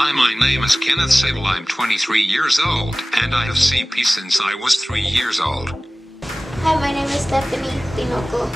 Hi, my name is Kenneth Sable. I'm 23 years old, and I have CP since I was 3 years old. Hi, my name is Stephanie Tinoco.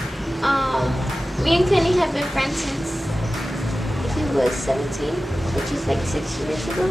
Um, me and Kenny have been friends since he was 17, which is like six years ago.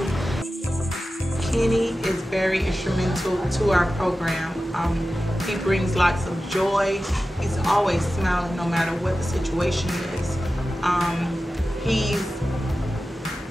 Kenny is very instrumental to our program. Um, he brings lots of joy. He's always smiling no matter what the situation is. Um, he's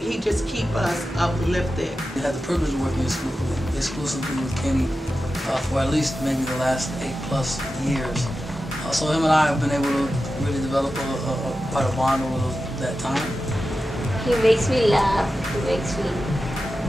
he just keep us uplifted. I had the privilege of working exclusively, exclusively with Kenny uh, for at least maybe the last eight plus years. Uh, so him and I have been able to really develop a, a, a quite a bond over that time. He makes me laugh. He makes me,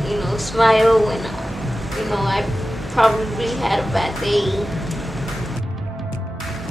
you know, smile when, uh, you know, I probably had a bad day.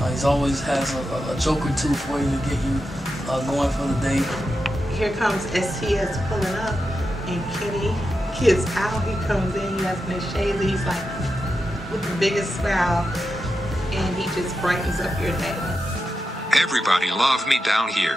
Uh, he's always has a, a, joke or two for you to get you uh, going for the day. Here comes STS pulling up, and Kenny gets out. He comes in, he has his shades, he's like with the biggest smile, and he just brightens up your day. Everybody love me down here.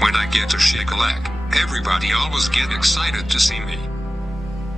When I get to shake a leg, everybody always get excited to see me.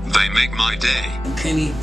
They make my day. And Kenny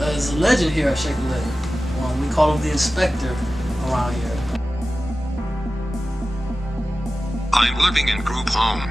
uh, is a legend here at Shake a Leg. Well, we call him the inspector around here. I'm living in group home.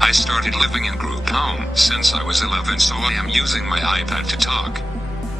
I started living in group home since I was 11, so I am using my iPad to talk.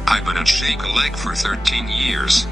I've been at Shake a Leg for 13 years.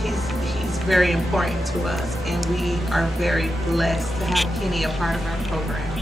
He's, he's very important to us, and we are very blessed to have Kenny a part of our program.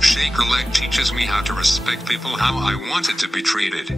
Shake a Leg teaches me how to respect people how I wanted to be treated.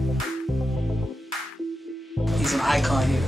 He's an icon here.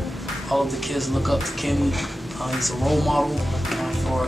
All of the kids look up to Kenny. Uh, he's a role model uh, for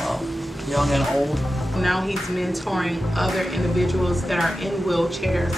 um, young and old. Now he's mentoring other individuals that are in wheelchairs,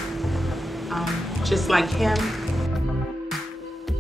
um, just like him.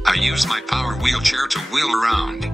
I use my power wheelchair to wheel around.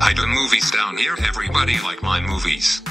I do movies down here, everybody like my movies.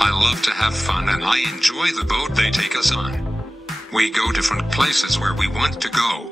I love to have fun and I enjoy the boat they take us on. We go different places where we want to go.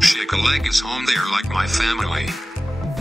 Shake a Leg is home there like my family.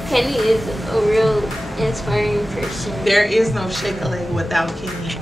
Kenny is a real inspiring person. There is no Shake a Leg without Kenny.